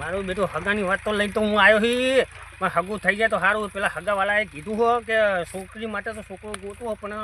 મારું બેટું હગાની વાત તો લઈને તો હું આવ્યો હી. પણ હગું થઈ જાય તો સારું પેલા હગાવાળાએ કીધું હો કે છોકરી માટે તો છોકરો ગોતવો પણ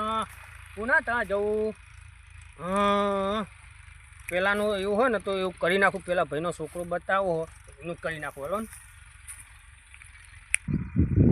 હું ના ત્યાં જવું? પેલાનું એવું હોય ને તો એવું કરી નાખું. પેલા ભાઈનો છોકરો બતાવો એનું કરી નાખું. હલો ને.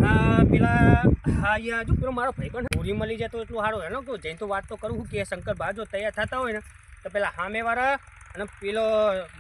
હા, પેલા, હા યા જો પેલો મારો ભાઈ પણ પૂરી મળી જાય તો એટલું સારું. એનો તો જઈને તો વાત તો કરું. કે શંકર બા તૈયાર થતા હોય ને, તો પેલા સામેવાળા અને પેલો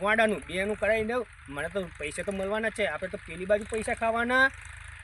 ગોંડાનું, બેનું કરાવી દઉં. મને તો પૈસા તો મળવાના છે. આપણે તો પેલી બાજુ પૈસા ખાવાના.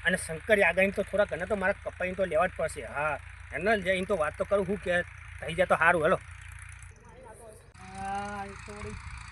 અને શંકર આગળ તો થોડા ઘણા તો મારા કપાઈને તો લેવા જ પડશે. હા, એને જઈને તો વાત તો કરું, હું કે થઈ જાય તો સારું. હેલો.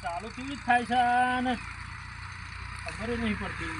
ચાલુ કેવી જ થાય છે અને ખબર જ નહીં પડતી.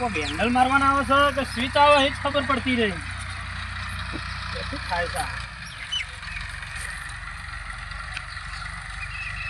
કોઈ હેન્ડલ મારવાના આવે છે કે સ્વિચ આવે એ જ ખબર પડતી રહી. શું થાય છે?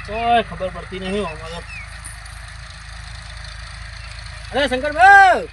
કોઈ ખબર પડતી નહીં આમાં અરે શંકરભાઈ!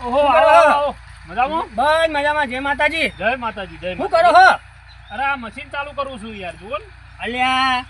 ઓહો આવો મજામાં? બસ મજામાં જય માતાજી. જય માતાજી જય શું કરો હો? અરે આ મશીન ચાલુ કરું છું યાર જુઓ અલ્યા.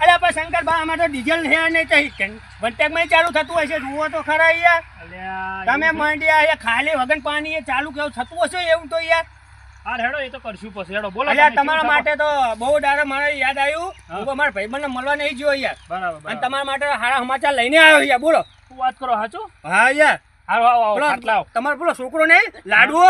અરે પણ શંકરભાઈ આમાં તો ડીઝલ છે નહીં તો વંટેકમાં ચાલુ થતું હશે જુઓ તો ખરા યાર. તમે મંડ્યા ખાલી વગન પાણી એ ચાલુ કેવું થતું હશે એવું તો યાર? હા હેડો એ તો કરશું પછી. હેડો બોલો અલ્યા તમારા માટે તો બહુ દાડો મારે યાદ આવ્યું. હું. તો મારા ભાઈબંધને મળવા નહીં ગયો યાર બરાબર અને તમારા માટે હારા સમાચાર લઈને આવ્યો યાર બોલો. શું વાત કરો સાચું હા યાર આવો આવો આવો. પેલો તમારો પેલો છોકરો નહીં? લાડવો.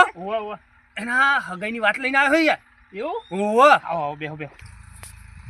એના હગાઈની વાત લઈને આવ્યો યાર એવું? ઓહો આવો આવો બેહો બેહો.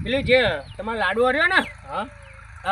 પેલી જે તમારો લાડવો રહ્યો ને હા.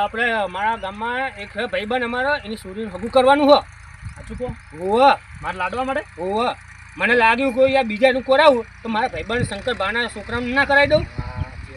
આપણે મારા ગામમાં એક ભાઈબંધ અમારો એની છોરીને હગું કરવાનું હો. સાચું કહો. ઓહો મારે લાડવા માટે ઓહો મને લાગ્યું કોઈ યાર બીજાનું કરાવું તો મારા ભાઈબંધ શંકર ભાના છોકરાને ના કરાવી દઉં.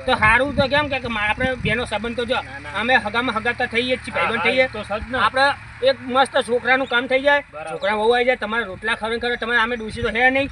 તો સારું તો કેમ કે આપણે બેનો સંબંધ તો જો. અમે હગામાં હગાતા થઈએ જ છીએ ભાઈબંધ થઈએ. તો આપણે એક મસ્ત છોકરાનું કામ થઈ જાય છોકરા બહુ આવી જાય તમારે રોટલા ખરણ કરે તમારે આમે ડૂસી તો હે નહીં.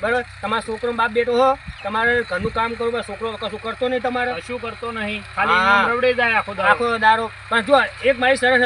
બરાબર? તમારા છોકરો બાપ બેટો હો તમારે ઘરનું કામ કરવું છોકરો કશું કરતો નહીં તમારે? કશું કરતો નહીં. ખાલી રવડે જાય આખો આખો દારો પણ જો એક મારી સરસ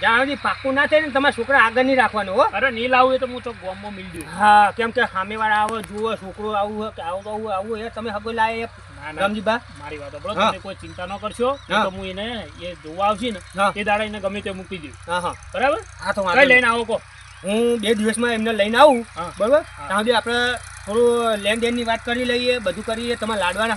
જ્યાં સુધી પાકું ના થાય ને તમારા છોકરા આગળ નહીં રાખવાનું હો. અરે નહીં લાવું એ તો હું તો ગોમો મિલ દઉં હા કેમ કે સામેવાળા આવો જુઓ છોકરો આવું હોય કે આવું આવું આવું એ તમે હગો લાવે મારી વાત સાંભળો, તમે કોઈ ચિંતા ન કરશો. તો હું એને એ જોવા આવશે ને એ દાડા એને ગમે તે મૂકી દઉં હા હા. બરાબર? હા તો કઈ લઈને આવો કહો. હું બે દિવસમાં એમને લઈને આવું બરાબર. ત્યાં સુધી આપણે થોડું લેનદેનની વાત કરી લઈએ બધું કરીએ તમારા લાડવાના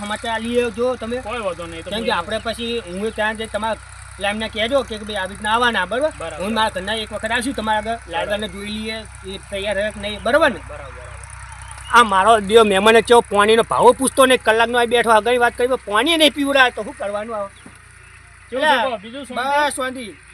સમાચાર લઈએ જો તમે. કોઈ વાંધો નહીં કેમ કે આપણે પછી હું ત્યાં જઈ તમારા એટલે એમને કહેજો કે ભાઈ આવી રીતના આવવાના બરાબર. હું મારા ઘરના એક વખત આવીશું તમારા આગળ લાડવાને જોઈ લઈએ એ તૈયાર રહે કે નહીં બરાબર ને? બરાબર આ મારો દિયો મહેમાને ચો પાણીનો ભાવો પૂછતો ને કલાકનો આ બેઠો આગળ વાત કરી પાણી નહીં પીવડાવે તો શું કરવાનું આવે? બીજું બસ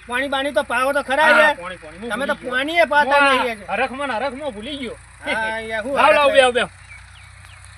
પાણી બાણી તો પાવો તો ખરા યાર તમે તો પાણી એ પાતા નહીં હરખમાં હરખમાં ભૂલી ગયો. લાવ લાવ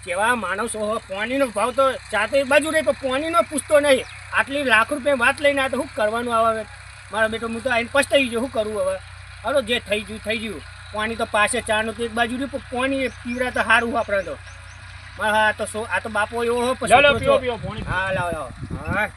કેવા માણસો પાણીનો ભાવ તો ચાતે બાજુ રહી પણ પાણીનો પૂછતો નહીં. આટલી લાખ રૂપિયા વાત લઈને આ તો શું કરવાનું આવે મારા બેટો હું તો આવીને પસ્તાઈ ગયો શું કરવું હવે? હાલો જે થઈ ગયું થઈ ગયું. પાણી તો પાસે ચાનું તો એક બાજુ રહ્યું પણ પાણી પીવરા તો સારું આપણે તો. હા તો શું આ તો બાપો એવો હો પછી હા લાવો લાવો. હા.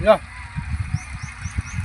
લો.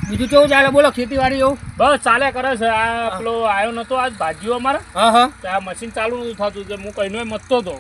બીજું કેવું ચાલે? બોલો ખેતીવાડી એવું? બસ ચાલે કરે છે. આ પેલો આવ્યો નતો આજ ભાજીઓ અમારે. આ મશીન ચાલુ નતું થતું કે હું કઈનો મતતો હતો.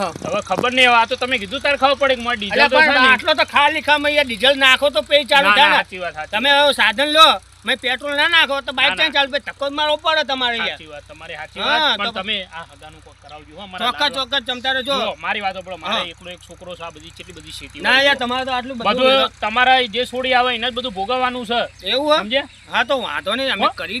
હવે ખબર નહીં આ તો તમે કીધું તારે ખબર પડે કે મારે ડીઝલ. આટલો તો ખાલી ખામ અહીંયા ડીઝલ નાખો તો પે ચાલુ થાય સાચી વાત તમે સાધન લો. મેં પેટ્રોલ ના નાખો તો બાઇક ક્યાં ચાલુ ધક્કો મારો પડે તમારે સાચી વાત તમારી સાચી વાત પણ તમે આ હગાનું કોક કરાવજો હો મારા ચોક્કસ. ચોક્કસ ચમતારે જો મારી વાતો પડો મારે એકલો એક છોકરો છે આ બધી કેટલી બધી શેતી ના યાર તમારે તો આટલું બધું તમારા જે છોડી આવે એને જ બધું ભોગવવાનું છે. એવું સમજે હા તો વાંધો નહીં અમે કરી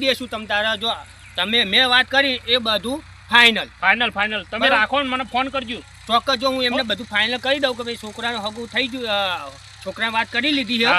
દેશું તમ તારા. જો તમે મેં વાત કરી એ બધું ફાઇનલ ફાઇનલ ફાઇનલ તમે રાખો ને મને ફોન કરજો. ચોક્કસ જો હું એમને બધું ફાઇનલ કરી દઉં કે ભાઈ છોકરાનું હગું થઈ ગયું અ, છોકરાને વાત કરી લીધી છે.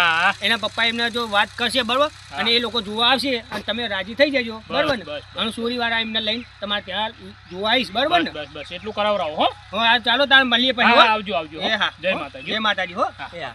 એના પપ્પા એમને જો વાત કરશે બરોબર? અને એ લોકો જોવા આવશે અને તમે રાજી થઈ જજો. બરોબર ને. અને સોરી વાળા એમને લઈને તમારે ત્યાં જોવા આવીશ બરોબર ને? બસ બસ એટલું કરાવરાવો હો. હવે ચાલો તારે મળીએ પછી આવજો આવજો. હા. જય માતાજી. જય માતાજી હો. હા. હા.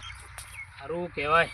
સારું કહેવાય.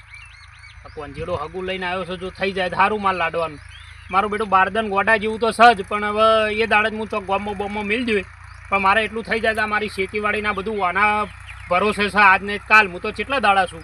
કોંજીડો હગું લઈને આવ્યો છે જો થઈ જાય તો સારું માલ લાડવાનું. મારું બેટું બારદન ગોડા જેવું તો સજ પણ હવે એ દાડે જ હું ચોક ગોમો બોમો મિલ જોઈએ પણ મારે એટલું થઈ જાય તો મારી ખેતીવાડીના બધું આના ભરોસે છે આજ ને કાલ. હું તો કેટલા દાડા છું.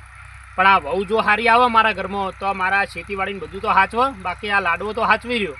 પણ આ વહુ જો હારી આવે મારા ઘરમાં, તો મારા ખેતીવાડીને બધું તો હાચવ. બાકી આ લાડવો તો હાચવી રહ્યો.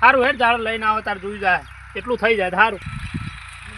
સારું હેડ, દાડ લઈને આવે, તાર જોઈ જાય. એટલું થઈ જાય સારું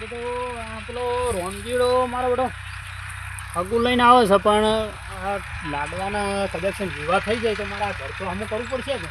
બધું પેલો રોનગીડો મારો બધો હગું લઈને આવે છે, પણ આ લાડવાના કદાચ જીવા થઈ જાય તો મારા ઘર તો અમુક કરવું પડશે તો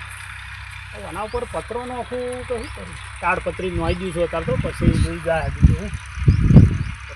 આના ઉપર પત્રો નાખું તો શું કરું? તાડપત્રી દઉં છું અત્યારે તો પછી જોઈ જાય બીજું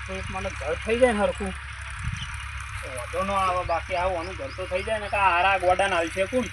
તો એક મને ઘર થઈ જાય ને હરખું. વાંધો ન આવે બાકી આવું આનું ઘર તો થઈ જાય ને કે આરા હારા ગોડાને હાલશે કોણ?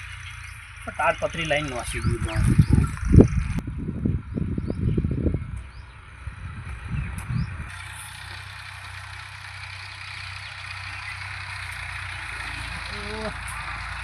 તાર તાડપત્રી લાઈન નોસી ગયું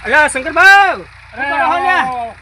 અલ્યા શંકરભાઈ શું કરો છો લ્યા? આવો.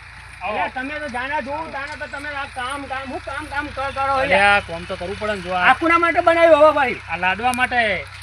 અલ્યા તમે તો જાણા જો તાણા તો તમે આ કામ કામ હું કામ કામ કર કરો અલ્યા કોમ તો કરવું પડે ને જો આ. માટે બનાવ્યું હવે ભાઈ? આ લાડવા માટે.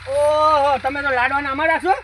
ઓહો તમે તો લાડવાના આમાં રાખશો?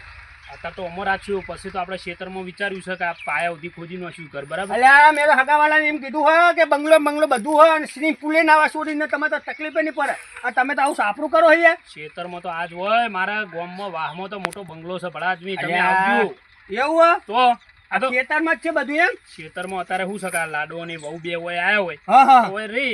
અત્યારે તો અમો રાખ્યું પછી તો આપણે ક્ષેત્રમાં વિચાર્યું છે કે આ પાયા સુધી ખોદી નાખ્યું ઘર બરાબર? અલ્યા મેં તો હગાવાલાને એમ કીધું હોય કે બંગલો બંગલો બધું હોય અને સ્વિમિંગ પુલે નાવા છોડીને તમે તો તકલીફ નહીં પડે. આ તમે તો આવું સાપરું કરો અહીંયા ખેતરમાં તો આજ હોય મારા ગામમાં વાહમાં તો મોટો બંગલો છે ભલા આદમી તમે આવજો. એવું હોય? તો? આ તો ખેતરમાં જ છે બધું એમ? ખેતરમાં અત્યારે શું છે લાડો ને વહુ બે હોય આયા હોય. હા હા. હોય રે.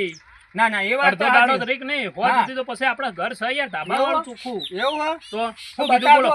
ના ના એ વાત તો દાડો સાચી. નહીં. હોય તો પછી આપણા ઘર છે યાર ધાબા વાળું ચોખ્ખું. એવું તો શું બીજું બોલો?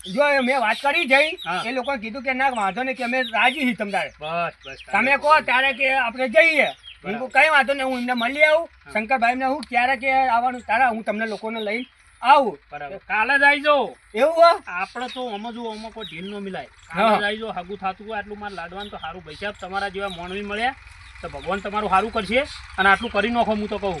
જો મેં વાત કરી જઈ એ લોકો કીધું કે ના વાંધો નહીં કે અમે રાજી છીએ તમારે બસ બસ તમે કહો ત્યારે કે આપણે જઈએ. હું કઈ વાંધો નહીં હું એમને મળી આવું. શંકરભાઈ ને હું ક્યારે કે આવવાનું તારા હું તમને લોકોને લઈને આવું. બરાબર. કાલે જ આવી જાઓ એવું હોય? આપણે તો આમાં જો આમાં કોઈ ઢીલ ન મિલાય. કાલે જ આવી જાઓ હાગું થતું હોય આટલું મારે લાડવાનું તો સારું. પૈસા તમારા જેવા મોણવી મળ્યા તો ભગવાન તમારું સારું કરશે અને આટલું કરી નાખો હું તો કહું.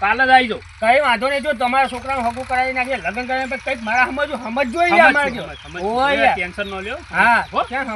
કાલે જ આવી જાઓ કઈ વાંધો નહીં જો તમારા છોકરાનું હગું કરાવી નાખીએ લગ્ન કરીને પછી કંઈક મારા સમજો સમજ જોઈએ. ટેન્શન ન લ્યો. હા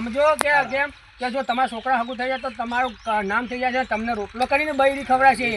સમજો? કે કેમ? કે જો તમારા છોકરા હગું થઈ જાય તો તમારું નામ થઈ જાય છે તમને રોટલો કરીને બૈરી ખવડાશે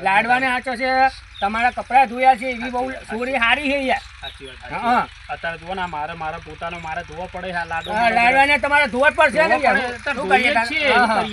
લાડવાને આચો છે તમારા કપડાં ધોયા છે એવી બહુ સોરી હારી છે યાર. હા. અત્યારે જુઓ ને મારે મારે પોતાનો મારે ધોવા પડે આ લાડવો હા, લાડવાને તમારે ધોવા પડશે ને યાર. હા,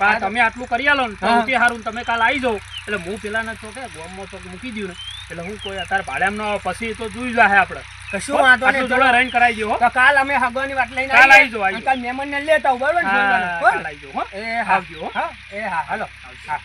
હા. તમે આટલું કરી આલો ને સૌથી સારું તમે કાલ આવી જાઓ. એટલે હું પેલાના છોકરા ગોમમાં ચોક મૂકી દઉં ને. એટલે હું કોઈ અત્યારે ભાડે ન પછી તો જોઈ જાય આપણે. કશું વાંધો નહીં જોડે રહીને કરાવી દો તો કાલ અમે હગવાની વાત લઈને કાલ આવી જો આવી કાલ મહેમાન ને લેતા આવું, બરોબર ને હા, કાલ આવી જો હો. એ હા આવજો, હા. એ હા હાલો હા.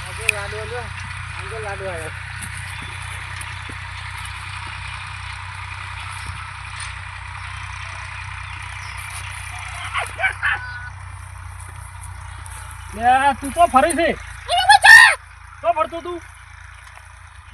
આજે લાડવા લ્યો. આજે લાડો આવ્યો તું તો ફરી છે તો ફરતો તું.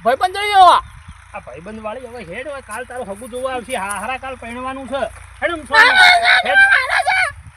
ભાઈબંધ જઈ આવો. આ ભાઈબંધ વાળી હવે હેડ હવે કાલ તારું હગું જોવા આવશે. હા હારા કાલ પહેરવાનું છે. હેડ આમ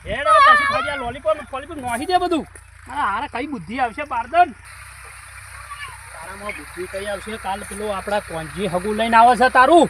હેડ. પછી ખાલી આ લોલીપોપ પોલીપોપ નોહી દે બધું. મારા હારા કઈ બુદ્ધિ આવશે બારદન તારામાં બુદ્ધિ કઈ આવશે? કાલ પેલો આપણા કોંજી હગું લઈને આવે છે તારું.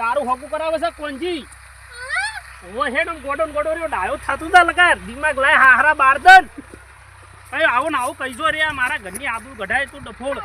તારું હગું કરાવે છે કોંજી. ઓ હેડ આમ ગોડો ને ગોડો રહ્યો ડાયો થાતું તા લગાર. દિમાગ લાય હા હારા બારદન અરે આવું ને આવું કહીજો રે મારા ઘરની આબુ ગઢાય તું ડફોડ.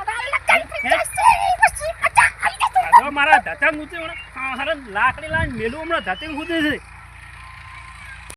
મારા ધતંગ ઉતે હમણાં લાકડી લાવીને મેલું હમણાં ધતંગ ઉતે છે.